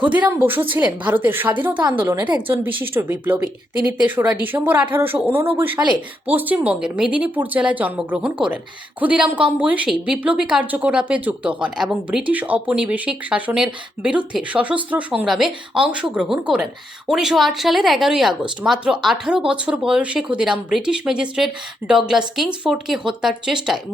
ক্ষুদিরাম বসু ছিলেন ভারতের স্বাধীনতা আন্দোলনের একজন বিশিষ্ট বিপ্লবী। তিনি তেসরা ডিসেম্বর আঠারোশো উননব্বই সালে পশ্চিমবঙ্গের মেদিনীপুর জেলায় জন্মগ্রহণ করেন। ক্ষুদিরাম কম বয়সেই বিপ্লবী কার্যকলাপে যুক্ত হন এবং ব্রিটিশ ঔপনিবেশিক শাসনের বিরুদ্ধে সশস্ত্র সংগ্রামে অংশগ্রহণ করেন। উনিশশো আট সালের এগারোই আগস্ট, মাত্র আঠারো বছর বয়সে ক্ষুদিরাম ব্রিটিশ ম্যাজিস্ট্রেট ডগলাস কিংসফোর্ডকে হত্যার চেষ্টায়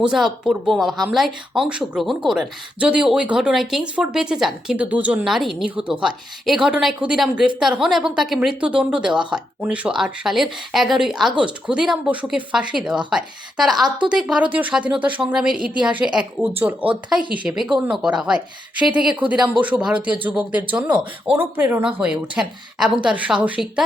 মুজাফরপুর বোমা হামলায় অংশগ্রহণ করেন। যদিও ওই ঘটনায় কিংসফোর্ড বেঁচে যান, কিন্তু দুজন নারী নিহত হয়। এ ঘটনায় ক্ষুদিরাম গ্রেফতার হন এবং তাকে মৃত্যুদণ্ড দেওয়া হয়। উনিশশো সালের এগারোই আগস্ট ক্ষুদিরাম বসুকে ফাঁসি দেওয়া হয়। তার আত্মত্যাগ ভারতীয় স্বাধীনতা সংগ্রামের ইতিহাসে এক উজ্জ্বল অধ্যায় হিসেবে গণ্য করা হয়। সেই থেকে ক্ষুদিরাম বসু ভারতীয় যুবকদের জন্য অনুপ্রেরণা হয়ে ওঠেন এবং তার সাহসিকতা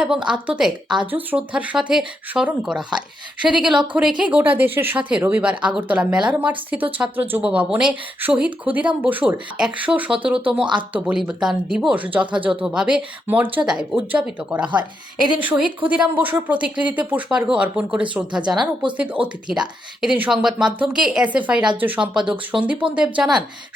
এবং আত্মত্যাগ আজও শ্রদ্ধার সাথে স্মরণ করা হয়। সেদিকে লক্ষ্য রেখে গোটা দেশের সাথে রবিবার আগরতলা মেলার মাঠ স্থিত ছাত্র যুব ভবনে শহীদ ক্ষুদিরাম বসুর একশো সতেরোতম আত্মবলিদান দিবস যথাযথভাবে মর্যাদায় উদযাপিত করা হয়। এদিন শহীদ ক্ষুদিরাম বসুর প্রতিকৃতিতে পুষ্পার্ঘ অর্পণ করে শ্রদ্ধা জানান উপস্থিত অতিথিরা। এদিন সংবাদ মাধ্যমকে এসএফআই রাজ্য সম্পাদক সন্দীপন দেব জানান,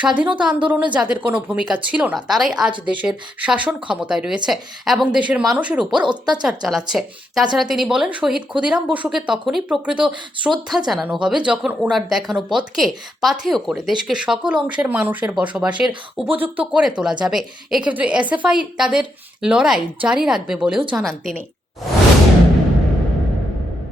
স্বাধীনতা আন্দোলনে যাদের কোনো ভূমিকা ছিল না, তারাই আজ দেশের শাসন ক্ষমতায় রয়েছে এবং দেশের মানুষের উপর অত্যাচার চালাচ্ছে। তাছাড়া তিনি বলেন, শহীদ ক্ষুদিরাম বসুকে তখনই প্রকৃত শ্রদ্ধা জানানো হবে যখন ওনার দেখানো পথকে পাথেয় করে দেশকে সকল অংশের মানুষের বসবাসের উপযুক্ত করে তোলা যাবে। এক্ষেত্রে এসএফআই তাদের লড়াই জারি রাখবে বলেও জানান তিনি।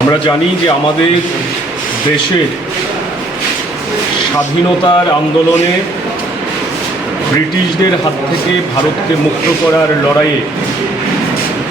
আমরা জানি যে আমাদের দেশের স্বাধীনতার আন্দোলনে ব্রিটিশদের হাত থেকে ভারতকে মুক্ত করার লড়াইয়ে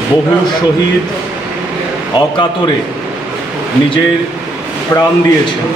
বহু শহীদ অকাতরে নিজের প্রাণ দিয়েছেন।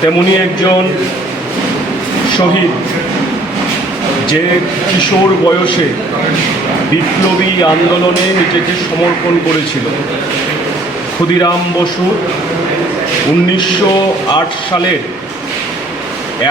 তেমনি একজন শহীদ যে কিশোর বয়সে বিপ্লবী আন্দোলনে নিজেকে সমর্পণ করেছিল। ক্ষুদিরাম বসু উনিশশো আট সালের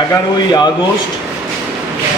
এগারোই আগস্ট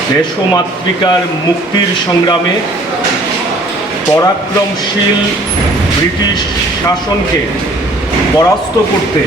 দেশমাতৃকার মুক্তির সংগ্রামে পরাক্রমশীল ব্রিটিশ শাসনকে পরাস্ত করতে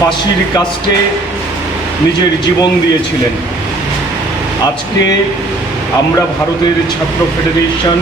ফাঁসির কাস্টে নিজের জীবন দিয়েছিলেন। আজকে আমরা ভারতের ছাত্র ফেডারেশন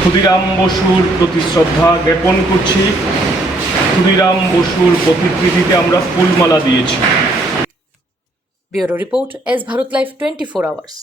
ক্ষুদিরাম বসুর প্রতি শ্রদ্ধা জ্ঞাপন করছি। ক্ষুদিরাম বসুর প্রতিকৃতিতে আমরা ফুলমালা দিয়েছি। Bureau report S Bharat life twenty four hours.